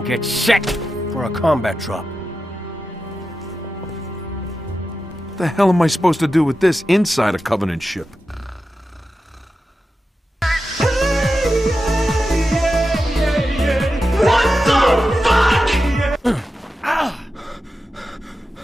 and get set for a combat drop. What the hell am I supposed to do with this inside a Covenant ship?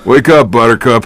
Wake up, Buttercup.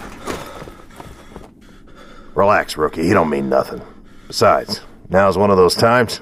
Relax, rookie. He don't mean nothing. Besides, now's one of those times.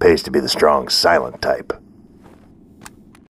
Pays to be the strong, silent type.